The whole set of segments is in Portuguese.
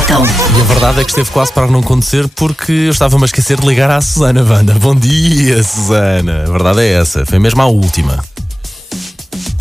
faltam. E a verdade é que esteve quase para não acontecer porque eu estava-me a esquecer de ligar à Susana Wanda. Bom dia, Susana. A verdade é essa, foi mesmo a última.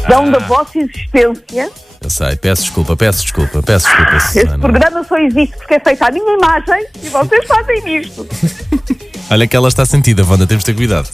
Dão da vossa existência. Eu sei, peço desculpa, peço desculpa, peço desculpa, Este Susana. programa só existe porque é feito à minha imagem e vocês fazem isto. Olha que ela está sentida, Wanda, temos de ter cuidado.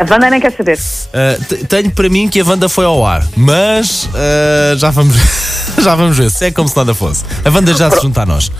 A Wanda nem quer saber. Te- tenho para mim que a Wanda foi ao ar, mas ah, já, vamos, já vamos ver, se é como se nada fosse. A Wanda já se junta a nós.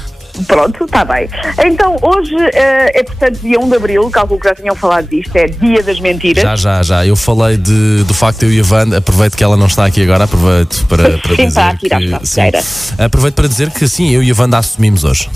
Pronto, está bem. Então, hoje eh, é, portanto, dia 1 de Abril, calculo que já tinham falado disto, é dia das mentiras. Já, já, já. Eu falei de, do facto de eu e a Wanda, aproveito que ela não está aqui agora, aproveito para, para Sim, dizer está aqui, que, cabeceira. aproveito para dizer que sim, eu e a Wanda assumimos hoje.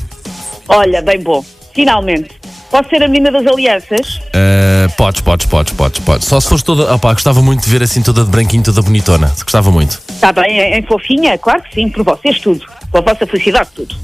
Olha, bem bom. Finalmente. Posso ser a menina das alianças? Uh, podes, podes, podes, podes, podes. Só se fores toda. Opá, gostava muito de ver assim toda de branquinho, toda bonitona. Gostava muito. Está bem, em, em fofinha? Claro que sim, por vocês tudo. Pela vossa felicidade, tudo.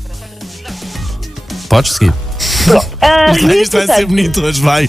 Podes seguir. Pronto. E, Isto vai ser bonito hoje, vai.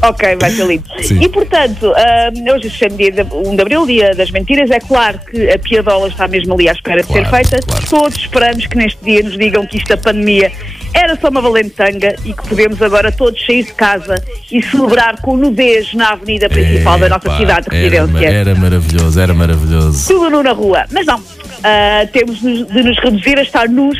Ok, vai ser lindo. Sim. E portanto, ah, hoje chamo dia de 1 de Abril, dia das mentiras. É claro que a piadola está mesmo ali à espera de ser Claro, feita. claro. Todos esperamos que neste dia nos digam que isto da pandemia era só uma valente tanga e que podemos agora todos sair de casa e celebrar com nudez na avenida principal da nossa cidade de era, residência. era maravilhoso, era maravilhoso. Tudo nu na rua. Mas não. Ah, temos de nos reduzir a estar nus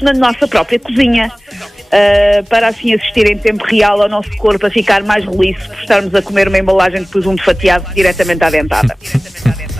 na nossa própria cozinha. ah, para assim assistir em tempo real ao nosso corpo a ficar mais roliço por estarmos a comer uma embalagem de presunto fatiado diretamente à dentada.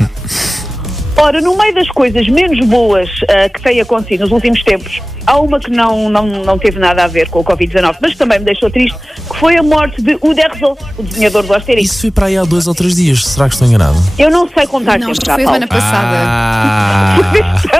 Ora, no meio das coisas menos boas ah, que têm acontecido nos últimos tempos, há uma que não, não, não teve nada a ver com o Covid-19, mas também me deixou triste, que foi a morte de Uderzo, o desenhador do Asterix. Isso foi para aí há dois ou três dias, será que estou enganado? Eu não sei contar Não, tempo que já, foi a semana passada. Ah,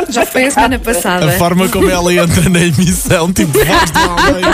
Já foi a semana a passada. forma como ela entra na emissão, tipo, voz do além.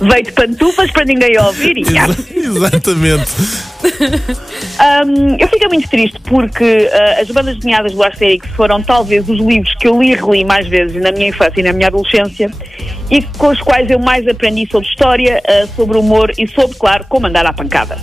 Veio de pantufas para ninguém ouvir e Exa- Exatamente. Hum, eu fico muito triste porque ah, as bandas desenhadas do Asterix foram talvez os livros que eu li e reli mais vezes na minha infância e na minha adolescência e com os quais eu mais aprendi sobre história, ah, sobre humor e sobre, claro, como andar à pancada.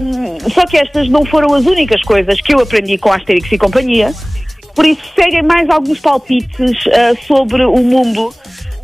Hum, só que estas não foram as únicas coisas que eu aprendi com Asterix e companhia, por isso seguem mais alguns palpites ah, sobre o mundo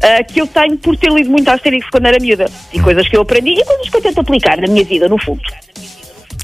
ah, que eu tenho por ter lido muito Asterix quando era miúda. E coisas que eu aprendi e coisas que eu tento aplicar na minha vida, no fundo.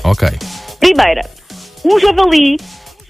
Ok. Primeira, um javali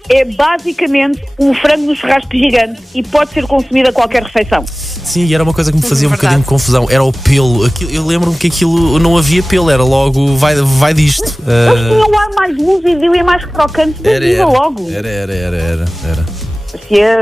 é basicamente um frango no churrasco gigante e pode ser consumido a qualquer refeição. Sim, e era uma coisa que me fazia um Verdade. bocadinho de confusão. Era o pelo. Aquilo- eu lembro-me que aquilo não havia pelo, era logo vai, vai disto. Eles Ah, tinham um ar mais lúcido e mais crocante da era, vida era, logo. era, era, era, era, era. Parecia,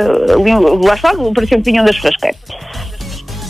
lá está, parecia que vinham das churrasqueiras.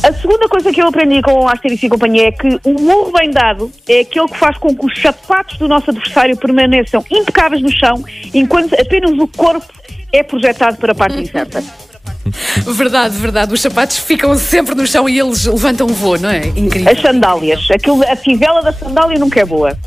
A segunda coisa que eu aprendi com o Asterix e companhia é que o morro bem dado é aquele que faz com que os sapatos do nosso adversário permaneçam impecáveis no chão, enquanto apenas o corpo é projetado para a parte incerta. Verdade, verdade. Os sapatos ficam sempre no chão e eles levantam voo, não é? Incrível. As sandálias. Aquilo, a fivela da sandália nunca é boa.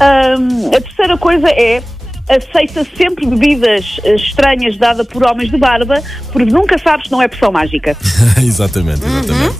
Ahm, a terceira coisa é aceita sempre bebidas eh, estranhas dadas por homens de barba, porque nunca sabes se não é poção mágica. exatamente, exatamente.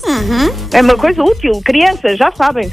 É uma coisa útil. Crianças já sabem.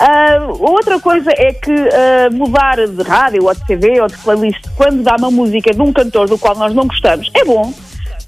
Ah, outra coisa é que ah, mudar de rádio ou de TV ou de playlist quando dá uma música de um cantor do qual nós não gostamos é bom,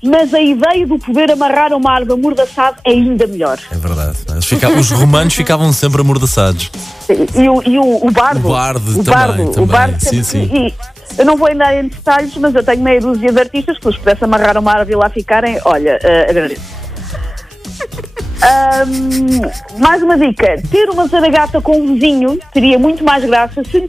mas a ideia do poder amarrar uma arma amordaçada é ainda melhor. É verdade. Ficavam- os romanos ficavam sempre amordaçados. E o, e o, o bardo. O bardo o também, bardo, também. O bardo Sim, sim. E eu não vou entrar em detalhes, mas eu tenho meia dúzia de artistas que, os pudesse amarrar uma árvore e lá ficarem, olha, eh, agradeço. Ahm, mais uma dica: ter uma zaragata com um vizinho teria muito mais graça se lhe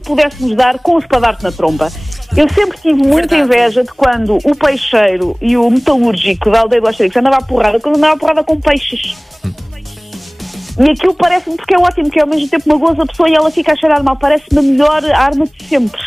pudéssemos dar com o espadarte na tromba. Eu sempre tive muita Verdade. inveja de quando o peixeiro e o metalúrgico da aldeia do Asterix andava à porrada, quando andava à porrada com peixes. E aquilo parece-me, porque é ótimo, que é ao mesmo tempo uma goza pessoa e ela fica a cheirar mal. Parece-me a melhor arma de sempre.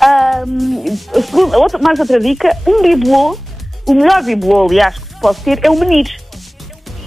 Ahm, a segunda- outra- mais outra dica: um bibelô, o melhor bibelô, aliás, que se pode ter, é o menir.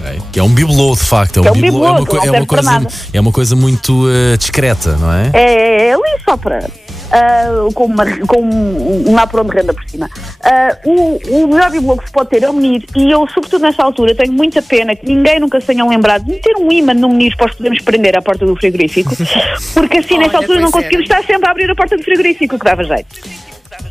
Ok. Que é um bibelô, de facto. É um, É um bibelô, bibelô, é, uma, é uma coisa, é uma coisa muito eh, discreta, não é? É, é ali só para. Ah, com, uma, com um, um apurão de renda por cima. Ah, o, o melhor bibelô que se pode ter é o menir, e eu, sobretudo nesta altura, tenho muita pena que ninguém nunca se tenha lembrado de meter um imã no menir para os podermos prender à porta do frigorífico, porque assim, nesta Olha, altura, não pois conseguimos era. estar sempre a abrir a porta do frigorífico, o que dava jeito.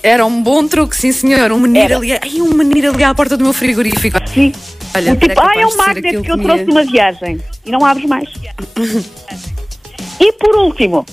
Era um bom truque, sim senhor. Um menino ali. Ai, um menino ali à porta do meu frigorífico. Sim. Olha, tipo, ah, é de um magnet que eu que trouxe de me- uma viagem. E não abres mais. e por último,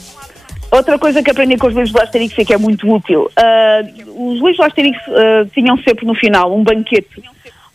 outra coisa que aprendi com os livros do Asterix e que é muito útil. ah, os livros do Asterix ah, tinham sempre no final um banquete.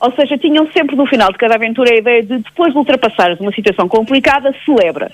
Ou seja, tinham sempre no final de cada aventura a ideia de, depois de ultrapassares uma situação complicada, celebra.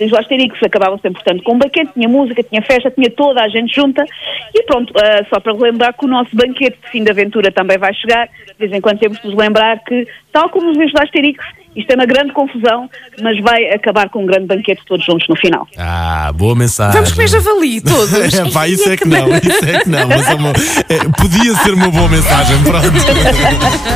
Os Asterix acabavam sempre, portanto, com um banquete, tinha música, tinha festa, tinha toda a gente junta. E pronto, ah, só para relembrar que o nosso banquete de fim de aventura também vai chegar. De vez em quando temos de nos lembrar que, tal como os livros do Asterix, isto é uma grande confusão, mas vai acabar com um grande banquete todos juntos no final. Ah, boa mensagem. Vamos comer javali todos. É, pá, isso é que não, isso é que não. Mas é uma- é, podia ser uma boa mensagem, pronto.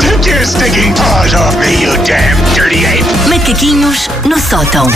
Take your stinking paws off me, you damn dirty ape! Macaquinhos no sótão.